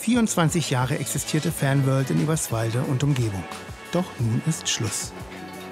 24 Jahre existierte Fanworld in Eberswalde und Umgebung. Doch nun ist Schluss.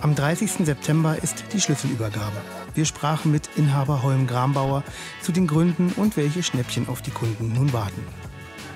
Am 30. September ist die Schlüsselübergabe. Wir sprachen mit Inhaber Holm Grambauer zu den Gründen und welche Schnäppchen auf die Kunden nun warten.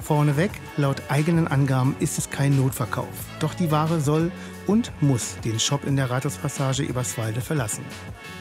Vorneweg, laut eigenen Angaben ist es kein Notverkauf. Doch die Ware soll und muss den Shop in der Rathauspassage Eberswalde verlassen.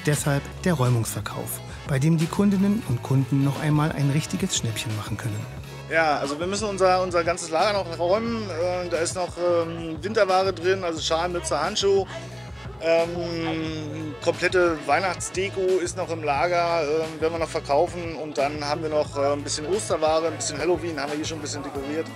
Deshalb der Räumungsverkauf, bei dem die Kundinnen und Kunden noch einmal ein richtiges Schnäppchen machen können. Ja, also wir müssen unser, unser ganzes Lager noch räumen. Äh, da ist noch ähm, Winterware drin, also Schal, Mütze, Handschuh. Ähm, komplette Weihnachtsdeko ist noch im Lager, äh, werden wir noch verkaufen. Und dann haben wir noch äh, ein bisschen Osterware, ein bisschen Halloween, haben wir hier schon ein bisschen dekoriert.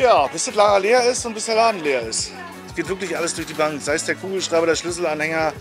Ja, bis das Lager leer ist und bis der Laden leer ist. Es geht wirklich alles durch die Bank, sei es der Kugelschreiber, der Schlüsselanhänger,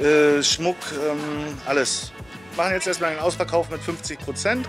äh, Schmuck, ähm, alles. Wir machen jetzt erstmal einen Ausverkauf mit 50 Prozent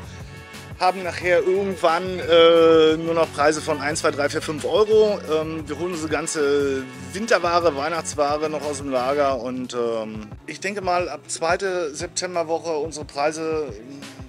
haben nachher irgendwann äh, nur noch Preise von 1, 2, 3, 4, 5 Euro. Ähm, wir holen unsere ganze Winterware, Weihnachtsware noch aus dem Lager und ähm, ich denke mal ab 2. Septemberwoche unsere Preise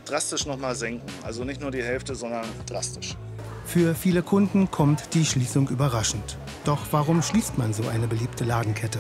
drastisch nochmal senken. Also nicht nur die Hälfte, sondern drastisch. Für viele Kunden kommt die Schließung überraschend. Doch warum schließt man so eine beliebte Ladenkette?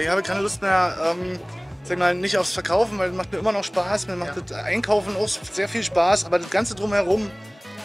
Ich habe keine Lust mehr, ähm, sag mal, nicht aufs Verkaufen, weil es macht mir immer noch Spaß. Mir macht ja. das Einkaufen auch sehr viel Spaß, aber das Ganze drumherum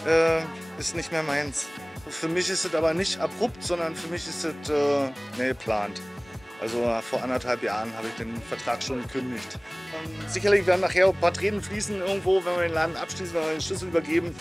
äh, ist nicht mehr meins. Für mich ist es aber nicht abrupt, sondern für mich ist es äh, nee, geplant. Also vor anderthalb Jahren habe ich den Vertrag schon gekündigt. Und sicherlich werden nachher ein paar Tränen fließen irgendwo, wenn wir den Laden abschließen, wenn wir den Schlüssel übergeben.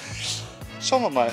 Schauen wir mal.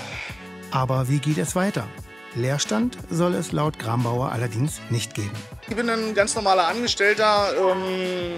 Aber wie geht es weiter? Leerstand soll es laut Grambauer allerdings nicht geben. Ich bin ein ganz normaler Angestellter, ähm,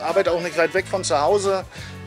arbeite auch nicht weit weg von zu Hause.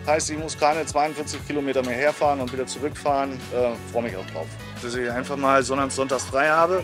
Heißt, ich muss keine 42 Kilometer mehr herfahren und wieder zurückfahren. Äh, Freue mich auch drauf. Dass ich einfach mal sonntags, sonntags frei habe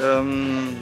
ähm,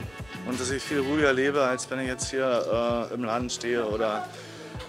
und dass ich viel ruhiger lebe, als wenn ich jetzt hier äh, im Laden stehe oder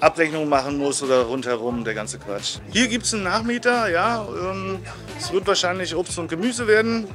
Abrechnung machen muss oder rundherum der ganze Quatsch. Hier gibt es einen Nachmieter, ja. Ähm, es wird wahrscheinlich Obst und Gemüse werden.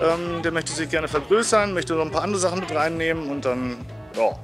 Ähm, der möchte sich gerne vergrößern, möchte noch ein paar andere Sachen mit reinnehmen und dann, ja.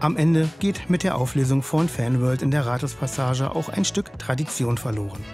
Am Ende geht mit der Auflösung von Fanworld in der Rathauspassage auch ein Stück Tradition verloren.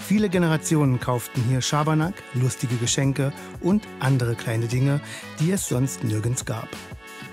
Viele Generationen kauften hier Schabernack, lustige Geschenke und andere kleine Dinge, die es sonst nirgends gab.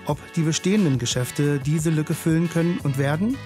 Ob die bestehenden Geschäfte diese Lücke füllen können und werden,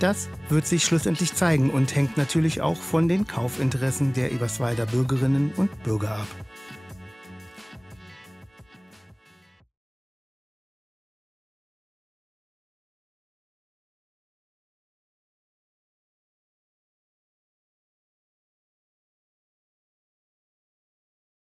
das wird sich schlussendlich zeigen und hängt natürlich auch von den Kaufinteressen der Eberswalder Bürgerinnen und Bürger ab.